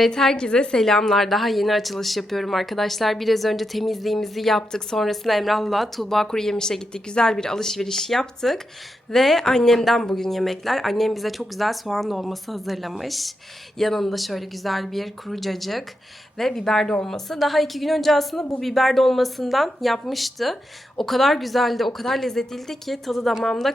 Evet herkese selamlar. Daha yeni açılış yapıyorum arkadaşlar. Biraz önce temizliğimizi yaptık. Sonrasında Emrah'la Tuğba Kuru Yemiş'e gittik. Güzel bir alışveriş yaptık. Ve annemden bugün yemekler. Annem bize çok güzel soğan dolması hazırlamış. Yanında şöyle güzel bir kuru cacık ve biber dolması. Daha iki gün önce aslında bu biber dolmasından yapmıştı. O kadar güzeldi, o kadar lezzetliydi ki tadı damağımda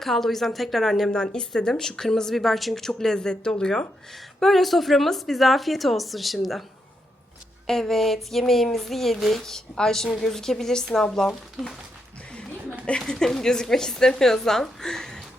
kaldı. O yüzden tekrar annemden istedim. Şu kırmızı biber çünkü çok lezzetli oluyor. Böyle soframız bize afiyet olsun şimdi. Evet, yemeğimizi yedik. Ayşin gözükebilirsin ablam. Gözükmek istemiyorsan.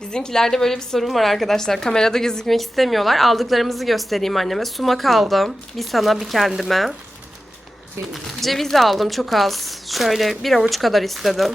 Bizimkilerde böyle bir sorun var arkadaşlar. Kamerada gözükmek istemiyorlar. Aldıklarımızı göstereyim anneme. Sumak aldım. Bir sana bir kendime. Ceviz aldım çok az. Şöyle bir avuç kadar istedim.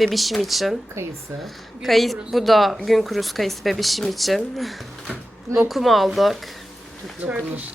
Bebişim için. Kayısı. Kayıs, bu da gün kurusu kayısı bebişim için. Lokum aldık.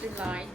Delight.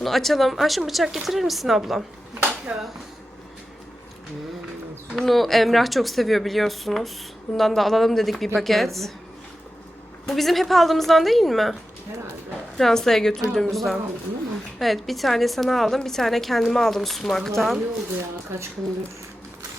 Bunu açalım. Ayşin bıçak getirir misin ablam? Bunu Emrah çok seviyor biliyorsunuz. Bundan da alalım dedik bir paket. Bu bizim hep aldığımızdan değil mi? Herhalde. Fransa'ya götürdüğümüzden. Evet bir tane sana aldım. Bir tane kendime aldım sumaktan. iyi oldu ya. Kaç gündür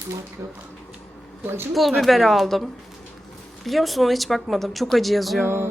sumak yok. Bu acı mı Pul tatlı biber aldım. Biliyor musun ona hiç bakmadım. Çok acı yazıyor.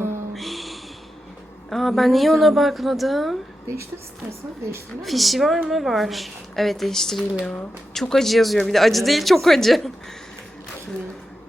Aa, ben niye ona bakmadım? Değiştir istersen. Değiştirme. Fişi var mı? Var. Evet değiştireyim ya. Çok acı yazıyor. Bir de acı değil çok acı.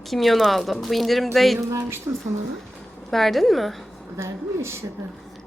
Kimyon aldım. Bu indirimde Kimyon vermiştim sana verdin mi? Verdim ya işte.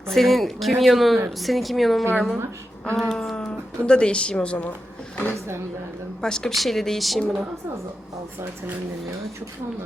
Bayağı- Senin kimyonun, senin kimyonun var mı? var. Evet. Aa, bunu da değişeyim o zaman. O yüzden verdim. Başka bir şeyle değişeyim bunu. az az al zaten annem ya. Çok olma.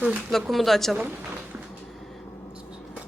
Hı, lokumu da açalım.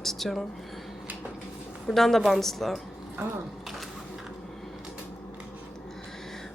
Tutuyorum. Buradan da bantlı. Aa.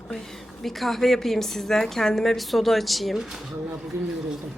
Ay, bir kahve yapayım size. Kendime bir soda açayım. Valla bugün yoruldum.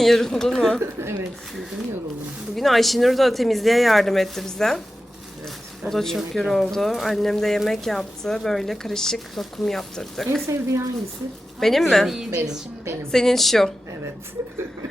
Yoruldun mu? evet. Bugün yoruldum. Bugün Ayşenur da temizliğe yardım etti bize. Evet. O da çok yoruldu. yaptım. Annem de yemek yaptı. Böyle karışık lokum yaptırdık. En sevdiğin hangisi? Benim mi? Yiyeceğiz Benim. şimdi. Benim. Senin şu. Evet.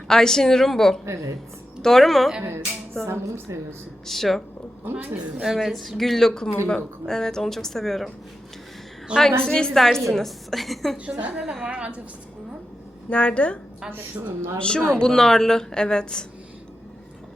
Ayşenur'un bu. Evet. Doğru mu? Evet. Sen bunu mu seviyorsun? Şu. Onu mu seviyorsun? Evet. Gül lokumu. Gül lokumu. Evet onu çok seviyorum. Ama Hangisini istersiniz? Şunda ne de var Antep fıstıklının? Nerede? Antep Şu Şu mu? galiba. Bu narlı. Evet.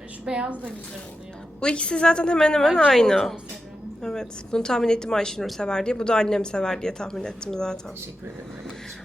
Şu beyaz da güzel oluyor. Bu ikisi zaten hemen hemen Ben aynı. çikolatalı seviyorum. Evet. Bunu tahmin ettim Ayşenur sever diye. Bu da annem sever diye tahmin ettim zaten. Teşekkür ederim.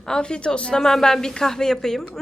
Afiyet olsun. Hemen ben bir kahve yapayım.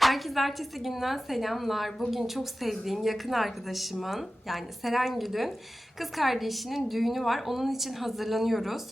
Herkese ertesi günden selamlar. Bugün çok sevdiğim yakın arkadaşımın yani Serengül'ün kız kardeşinin düğünü var. Onun için hazırlanıyoruz.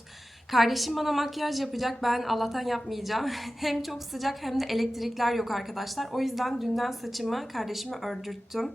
Kardeşim bana makyaj yapacak. Ben Allah'tan yapmayacağım. Hem çok sıcak hem de elektrikler yok arkadaşlar. O yüzden dünden saçımı kardeşime ördürttüm.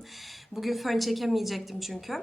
Bugün fön çekemeyecektim çünkü.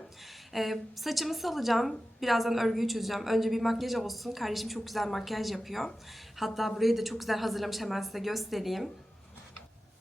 Ee, saçımı salacağım. Birazdan örgüyü çözeceğim. Önce bir makyaj olsun. Kardeşim çok güzel makyaj yapıyor. Hatta burayı da çok güzel hazırlamış. Hemen size göstereyim.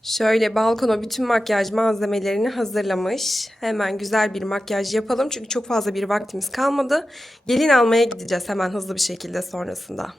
Şöyle balkona bütün makyaj malzemelerini hazırlamış. Hemen güzel bir makyaj yapalım çünkü çok fazla bir vaktimiz kalmadı. Gelin almaya gideceğiz hemen hızlı bir şekilde sonrasında.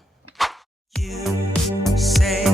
say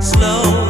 slow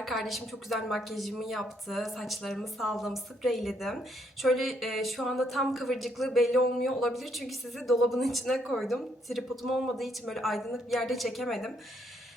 arkadaşlar. Kardeşim çok güzel makyajımı yaptı. Saçlarımı saldım, spreyledim. Şöyle e, şu anda tam kıvırcıklığı belli olmuyor olabilir. Çünkü sizi dolabın içine koydum. Tripodum olmadığı için böyle aydınlık bir yerde çekemedim.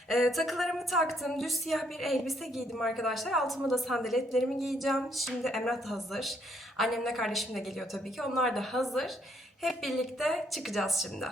E, takılarımı taktım. Düz siyah bir elbise giydim arkadaşlar. Altıma da sandaletlerimi giyeceğim. Şimdi Emrah da hazır. Annemle kardeşim de geliyor tabii ki. Onlar da hazır. Hep birlikte çıkacağız şimdi.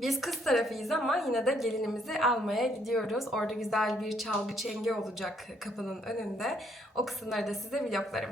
Biz kız tarafıyız ama yine de gelinimizi almaya gidiyoruz. Orada güzel bir çalgı çengi olacak kapının önünde. O kısımları da size vloglarım.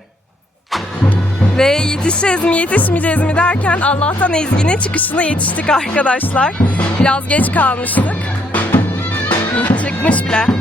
Ve yetişeceğiz mi yetişmeyeceğiz mi derken Allah'tan Ezgi'nin çıkışına yetiştik arkadaşlar. Biraz geç kalmıştık. Çıkmış bile.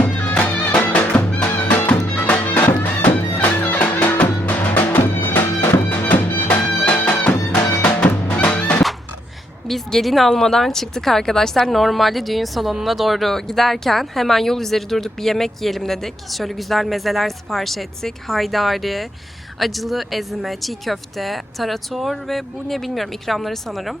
Gelin almadan çıktık arkadaşlar. Normalde düğün salonuna doğru giderken hemen yol üzeri durduk bir yemek yiyelim dedik. Şöyle güzel mezeler sipariş ettik. Haydari, acılı ezme, çiğ köfte, tarator ve bu ne bilmiyorum ikramları sanırım.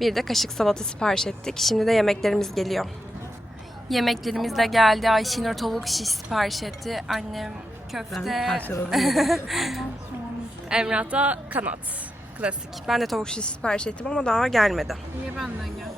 Bir de kaşık salata sipariş ettik. Şimdi de yemeklerimiz geliyor. Yemeklerimiz de geldi. Ayşenur tavuk şiş sipariş etti. Annem köfte. Emrah da kanat. Klasik. Ben de tavuk şiş sipariş ettim ama daha gelmedi. Niye benden gel?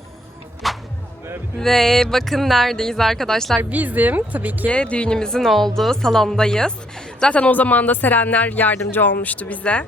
Ve bakın neredeyiz arkadaşlar. Bizim tabii ki düğünümüzün olduğu salondayız. Zaten o zaman da Serenler yardımcı olmuştu bize.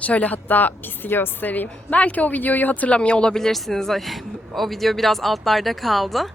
Şöyle hatta pisi göstereyim. Belki o videoyu hatırlamıyor olabilirsiniz. o video biraz altlarda kaldı.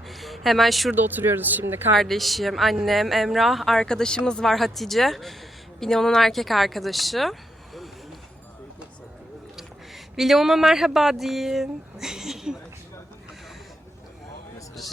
Hemen şurada oturuyoruz şimdi. Kardeşim, annem, Emrah, arkadaşımız var Hatice. Bir de onun erkek arkadaşı. Vloguma merhaba deyin.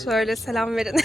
Şöyle selam verin.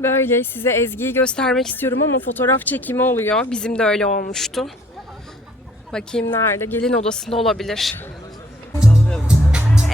Böyle size Ezgi'yi göstermek istiyorum ama fotoğraf çekimi oluyor. Bizim de öyle olmuştu. Bakayım nerede? Gelin odasında olabilir.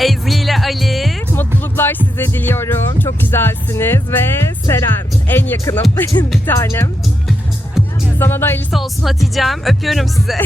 Ezgi ile Ali mutluluklar size diliyorum. Çok güzelsiniz ve Seren en yakınım bir tanem. Sana da hayırlısı olsun Hatice'm. Öpüyorum size.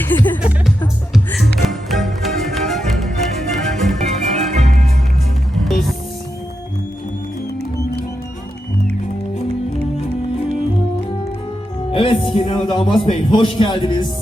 Evet Kenan Damat Bey hoş geldiniz.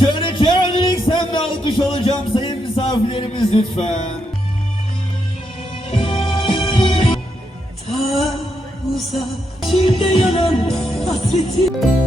Şöyle duymuş olacağım sayın misafirlerimiz lütfen. Ta uzak içimde yanan hasreti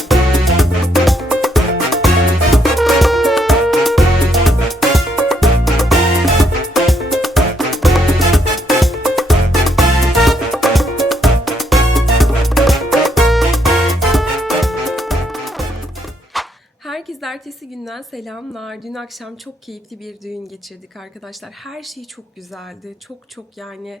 akşam çok keyifli bir düğün geçirdik arkadaşlar. Her şey çok güzeldi. Çok çok yani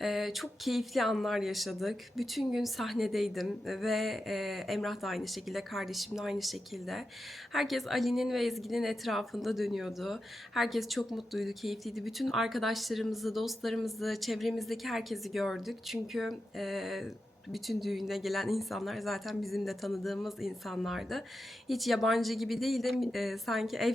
e, çok keyifli anlar yaşadık. Bütün gün sahnedeydim ve e, Emrah da aynı şekilde, kardeşim de aynı şekilde. Herkes Ali'nin ve Ezgi'nin etrafında dönüyordu. Herkes çok mutluydu, keyifliydi. Bütün arkadaşlarımızı, dostlarımızı, çevremizdeki herkesi gördük. Çünkü e, bütün düğüne gelen insanlar zaten bizim de tanıdığımız insanlardı. Hiç yabancı gibi değil de e, sanki ev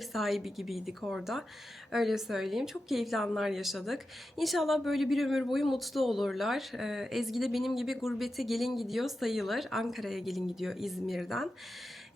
sahibi gibiydik orada. Öyle söyleyeyim. Çok keyifli anlar yaşadık. İnşallah böyle bir ömür boyu mutlu olurlar. E, Ezgi de benim gibi gurbete gelin gidiyor sayılır. Ankara'ya gelin gidiyor İzmir'den.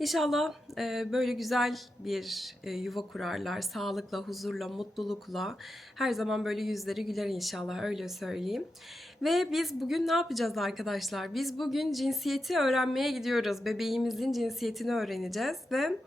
İnşallah e, böyle güzel bir e, yuva kurarlar. Sağlıkla, huzurla, mutlulukla. Her zaman böyle yüzleri güler inşallah öyle söyleyeyim. Ve biz bugün ne yapacağız arkadaşlar? Biz bugün cinsiyeti öğrenmeye gidiyoruz. Bebeğimizin cinsiyetini öğreneceğiz ve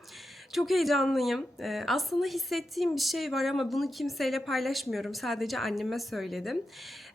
çok heyecanlıyım. Ee, aslında hissettiğim bir şey var ama bunu kimseyle paylaşmıyorum. Sadece anneme söyledim.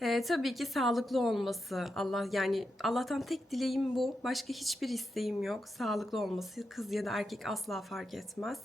Ee, tabii ki sağlıklı olması. Allah yani Allah'tan tek dileğim bu. Başka hiçbir isteğim yok. Sağlıklı olması. Kız ya da erkek asla fark etmez.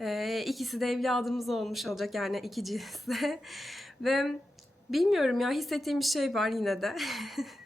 Ee, ikisi de evladımız olmuş olacak yani iki cinsle. Ve bilmiyorum ya hissettiğim bir şey var yine de.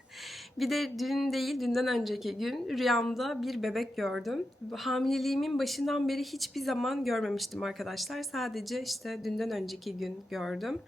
Bir de dün değil, dünden önceki gün rüyamda bir bebek gördüm. Hamileliğimin başından beri hiçbir zaman görmemiştim arkadaşlar. Sadece işte dünden önceki gün gördüm.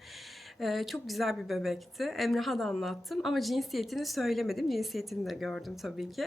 Ee, çok güzel bir bebekti. Emrah'a da anlattım ama cinsiyetini söylemedim. Cinsiyetini de gördüm tabii ki.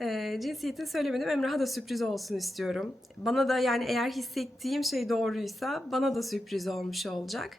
Ee, cinsiyetini söylemedim. Emrah'a da sürpriz olsun istiyorum. Bana da yani eğer hissettiğim şey doğruysa bana da sürpriz olmuş olacak.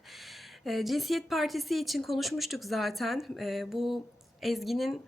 Ee, cinsiyet partisi için konuşmuştuk zaten. Ee, bu Ezgi'nin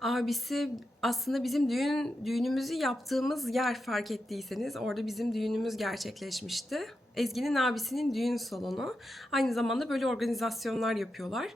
abisi aslında bizim düğün düğünümüzü yaptığımız yer fark ettiyseniz orada bizim düğünümüz gerçekleşmişti. Ezgi'nin abisinin düğün salonu. Aynı zamanda böyle organizasyonlar yapıyorlar.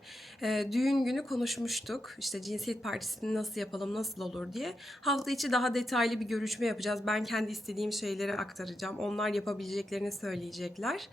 Ee, düğün günü konuşmuştuk. İşte cinsiyet partisini nasıl yapalım, nasıl olur diye. Hafta içi daha detaylı bir görüşme yapacağız. Ben kendi istediğim şeyleri aktaracağım. Onlar yapabileceklerini söyleyecekler.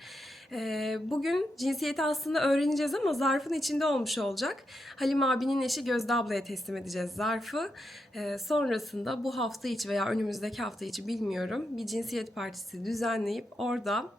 Ee, bugün cinsiyeti aslında öğreneceğiz ama zarfın içinde olmuş olacak. Halim abinin eşi Gözde ablaya teslim edeceğiz zarfı. Ee, sonrasında bu hafta içi veya önümüzdeki hafta içi bilmiyorum bir cinsiyet partisi düzenleyip orada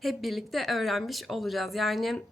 hep birlikte öğrenmiş olacağız. Yani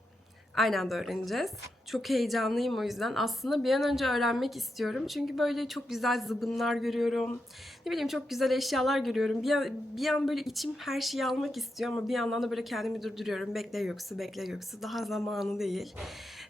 aynı anda öğreneceğiz. Çok heyecanlıyım o yüzden. Aslında bir an önce öğrenmek istiyorum. Çünkü böyle çok güzel zıbınlar görüyorum. Ne bileyim çok güzel eşyalar görüyorum. Bir an, bir an böyle içim her şeyi almak istiyor ama bir yandan da böyle kendimi durduruyorum. Bekle yoksa bekle yoksa daha zamanı değil.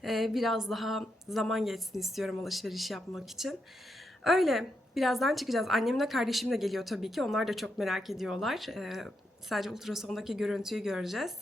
Ee, biraz daha zaman geçsin istiyorum alışveriş yapmak için. Öyle. Birazdan çıkacağız. Annemle kardeşim de geliyor tabii ki. Onlar da çok merak ediyorlar. Ee, sadece ultrasondaki görüntüyü göreceğiz.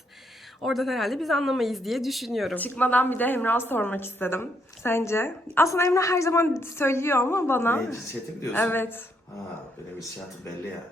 Oradan herhalde biz anlamayız diye düşünüyorum. Çıkmadan bir de Emrah'a sormak istedim. Sence? Aslında Emrah her zaman söylüyor ama bana... Ne cinsiyeti mi diyorsun? Evet. Ha benim hissiyatım belli ya.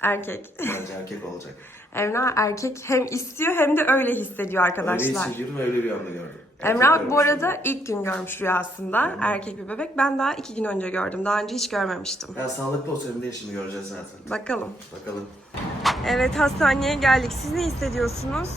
Erkek. Bence erkek olacak. Emrah erkek hem istiyor hem de öyle hissediyor Öyle arkadaşlar. hissediyorum öyle rüyamda gördüm. Emrah bu görmüş. arada ilk gün görmüş rüyasında erkek bir bebek. Ben daha iki gün önce gördüm. Daha önce hiç görmemiştim. Ya sağlıklı olsaydım diye şimdi göreceğiz zaten. Bakalım. Bakalım. Evet hastaneye geldik. Siz ne hissediyorsunuz?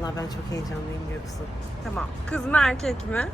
Allah ben çok heyecanlıyım Göksu. Tamam. Kız mı erkek mi?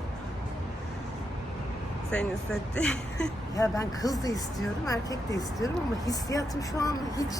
Sen hissetti. Ya ben kız da istiyorum, erkek de istiyorum ama hissiyatım şu anda hiç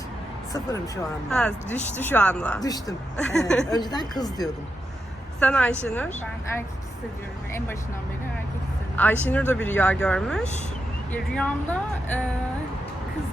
sıfırım şu anda. ha düştü şu anda. Düştüm. Evet, önceden kız diyordum. Sen Ayşenur? Ben erkek hissediyorum. En başından beri erkek hissediyorum. Ayşenur da bir rüya görmüş. Ya, rüyamda e, kız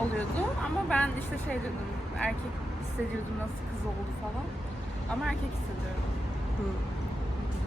oluyordu ama ben işte şey dedim erkek hissediyordum nasıl kız oldu falan. Ama erkek hissediyorum.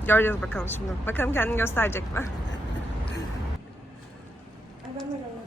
Göreceğiz bakalım şimdi. Bakalım kendini gösterecek mi?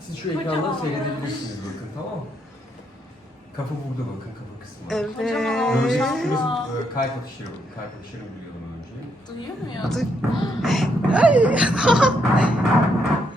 Siz şu ekrandan seyredebilirsiniz bakın tamam mı? Kafa burada bakın kafa kısmı. Evet. Göreceksiniz şurası e, kalp atışları bakın. Kalp atışlarını duyalım önce. Duyuyor mu ya?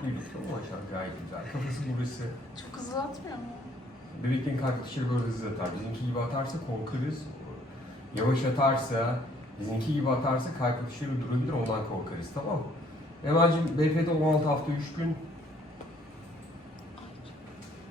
Duyduk ama aşağı gayet güzel. Kafası burası. Çok hızlı atmıyor mu? Bebeklerin kalp atışları böyle hızlı atar. Bizimki gibi atarsa korkarız. Yavaş atarsa, bizimki gibi atarsa kalp atışları durabilir ondan korkarız tamam mı? Emel'cim BF'de 16 hafta 3 gün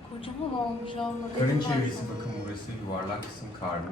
Kocaman olmuş abla. Karın çevresi bakın burası yuvarlak kısım karnı.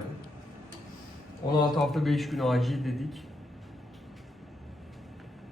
16 hafta 5 gün acil dedik.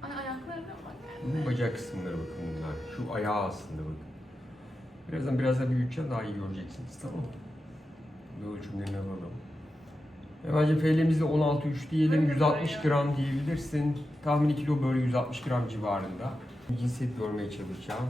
Ay ayaklarına bak. Bu bacak kısımları bakın bunlar. Şu ayağı aslında bakın. Birazdan biraz daha büyüteceğim daha iyi göreceksiniz tamam mı? Bu ölçümlerini alalım. FL'mizde 16-3 diyelim 160 gram diyebilirsin. Tahmini kilo böyle 160 gram civarında. Cinsiyet görmeye çalışacağım.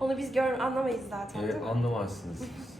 Onu biz gör anlamayız zaten Evet, değil mi? anlamazsınız siz.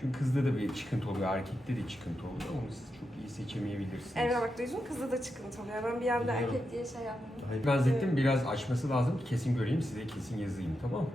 Çünkü kızda da bir çıkıntı oluyor, erkekte de çıkıntı oluyor. Onu siz çok iyi seçemeyebilirsiniz. Emre bak duydun mu? Kızda da çıkıntı oluyor. Ben bir anda Biliyorum. erkek diye şey yaptım. Benzettim biraz açması lazım ki kesin göreyim size kesin yazayım tamam mı?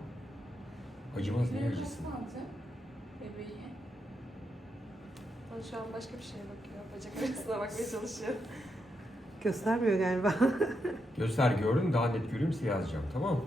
Acımaz ne acısın? Bebeği. O şu an başka bir şeye bakıyor. Bacak arasına bakmaya çalışıyor. Göstermiyor galiba. Göster gördüm daha net göreyim size yazacağım tamam mı?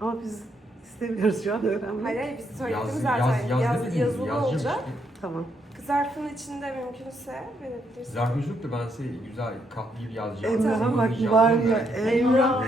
ama biz istemiyoruz şu an öğrenmeyi. Hayır hayır biz söyledim Yaz, zaten. yaz, yaz, Yaz- demediniz mi? yazılı Yazacağım olacak. işte. Tamam. Zarfın içinde mümkünse verebilirsin. Zarfınız yok da ben size güzel katlayıp yazacağım. Emrah'a bak Yazacağım, ya Emrah.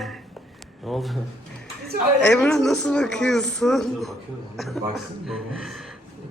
Ne oldu? Emrah nasıl bakıyorsun? Dur bakıyorum. Baksın babamız.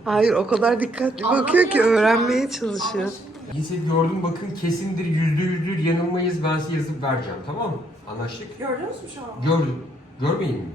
Hayır o kadar dikkatli bakıyor ki öğrenmeye çalışıyor. Cinsiyet gördüm bakın kesindir yüzde yüzdür yanılmayız ben size yazıp vereceğim tamam mı? Anlaştık? Gördünüz mü şu an? Gördüm. Görmeyin mi?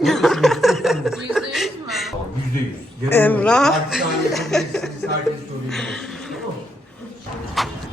Yüzde yüz mü? Tamam yüzde yüz. Emrah. Tane yapabilirsiniz. Herkes soruyor. Tamam mı?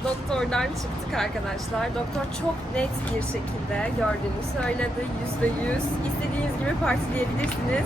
Doktordan çıktık arkadaşlar. Doktor çok net bir şekilde gördüğünü söyledi. Yüzde yüz. İstediğiniz gibi partileyebilirsiniz.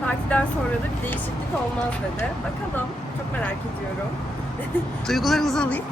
Partiden sonra da bir değişiklik olmaz dedi. Bakalım. Çok merak ediyorum. Duygularınızı alayım.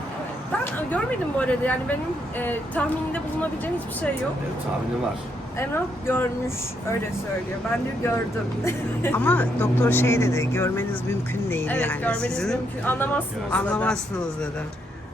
Ben görmedim bu arada. Yani benim e, tahmininde bulunabileceğim hiçbir şey yok. Evet tahminim var. Emrah görmüş. Öyle söylüyor. Ben de gördüm. Ama doktor şey dedi, görmeniz mümkün değil evet yani görmeniz sizin. mümkün. Anlamazsınız. dedi. Anlamazsınız dedi.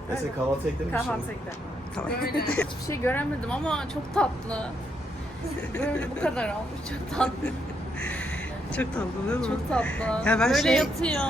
Neyse kahvaltı eklemiş. Kahvaltıya gidelim. Böyle. Hiçbir şey göremedim ama çok tatlı. Böyle bu kadar olmuş. Çok tatlı. Çok tatlı değil mi? Çok tatlı. Ya ben Böyle şey- yatıyor.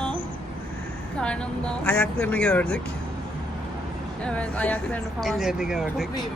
Karnında. Ayaklarını gördük, Evet ayaklarını falan. ellerini gördük. Çok büyümüş.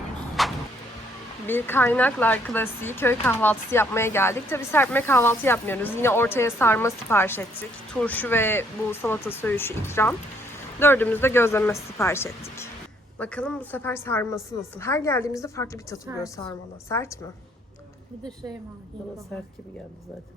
Bir kaynaklar klasiği köy kahvaltısı yapmaya geldik. Tabi serpme kahvaltı yapmıyoruz. Yine ortaya sarma sipariş ettik. Turşu ve bu salata söğüşü ikram. Dördümüz de gözleme sipariş ettik. Bakalım bu sefer sarması nasıl? Her geldiğimizde farklı bir tat oluyor sarmada. Sert mi? Bir de şey var. Bana sert gibi geldi zaten.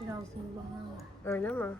Biraz yılbahar var. Öyle mi?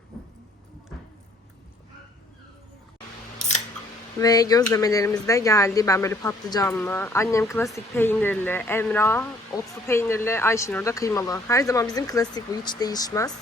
Ve gözlemelerimiz de geldi. Ben böyle patlıcanlı, annem klasik peynirli, Emrah otlu peynirli, Ayşenur da kıymalı. Her zaman bizim klasik bu hiç değişmez.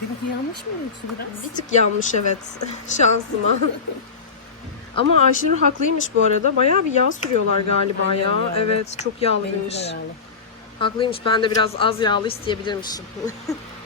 Seninki yanlış mı içi biraz? Bir tık yanmış evet şansıma. Ama Ayşenur haklıymış bu arada. Bayağı bir yağ sürüyorlar galiba ya. Evet çok yağlıymış. Haklıymış. Ben de biraz az yağlı isteyebilirmişim.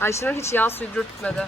Ayşenur hiç yağ sürdürtmedi.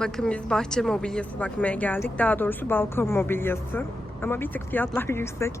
Bakın biz bahçe mobilyası bakmaya geldik. Daha doğrusu balkon mobilyası. Ama bir tık fiyatlar yüksek.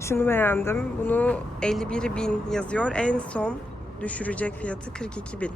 Şunu beğendim. Bunu 51 bin yazıyor. En son düşürecek fiyatı 42 bin.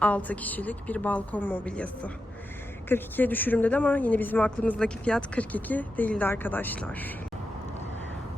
6 kişilik bir balkon mobilyası. 42'ye düşürüm dedi ama yine bizim aklımızdaki fiyat 42 değildi arkadaşlar.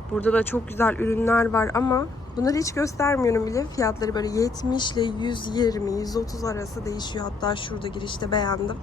Burada da çok güzel ürünler var ama bunları hiç göstermiyorum bile. Fiyatları böyle 70 ile 120, 130 arası değişiyor. Hatta şurada girişte beğendim.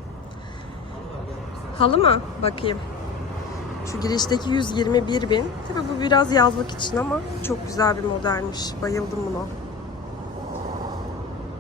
Halı mı? Bakayım. Şu girişteki 121 bin. Tabii bu biraz yazlık için ama çok güzel bir modelmiş. Bayıldım buna.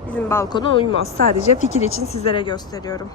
Bizim balkona uymaz. Sadece fikir için sizlere gösteriyorum.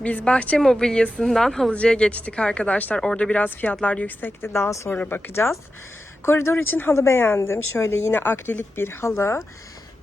Biz bahçe mobilyasından halıcıya geçtik arkadaşlar. Orada biraz fiyatlar yüksekti. Daha sonra bakacağız. Koridor için halı beğendim. Şöyle yine akrilik bir halı.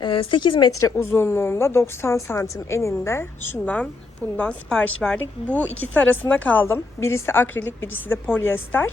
Ee, 8 metre uzunluğunda 90 santim eninde şundan bundan sipariş verdik. Bu ikisi arasında kaldım. Birisi akrilik birisi de polyester.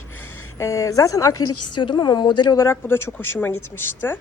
Ee, zaten akrilik istiyordum ama model olarak bu da çok hoşuma gitmişti.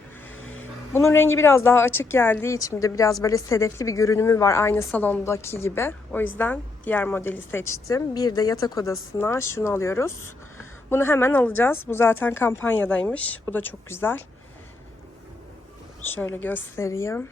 Bunun rengi biraz daha açık geldiği için de biraz böyle sedefli bir görünümü var aynı salondaki gibi. O yüzden diğer modeli seçtim. Bir de yatak odasına şunu alıyoruz. Bunu hemen alacağız. Bu zaten kampanyadaymış. Bu da çok güzel. Şöyle göstereyim.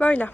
Böyle.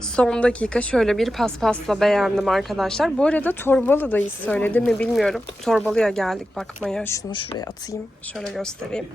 Son dakika şöyle bir paspasla beğendim arkadaşlar. Bu arada Torbalı'dayız söyledi mi bilmiyorum. Torbalı'ya geldik bakmaya. Şunu şuraya atayım. Şöyle göstereyim.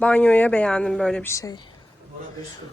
Banyoya beğendim böyle bir şey.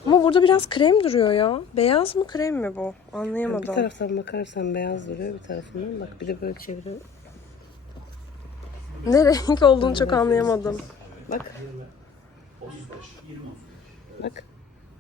Ama burada biraz krem duruyor ya. Beyaz mı krem mi bu? Bir Anlayamadım. taraftan bakarsan beyaz duruyor bir tarafından. Bak bir de böyle çeviriyor. Ne renk olduğunu çok anlayamadım. Bak. Bak.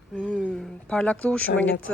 Hmm, parlaklığı hoşuma gitti.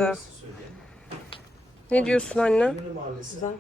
Ne diyorsun anne? Güzel.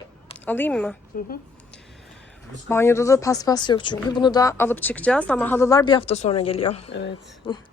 Alayım mı? Banyoda da paspas yok çünkü. Bunu da alıp çıkacağız ama halılar bir hafta sonra geliyor. Evet.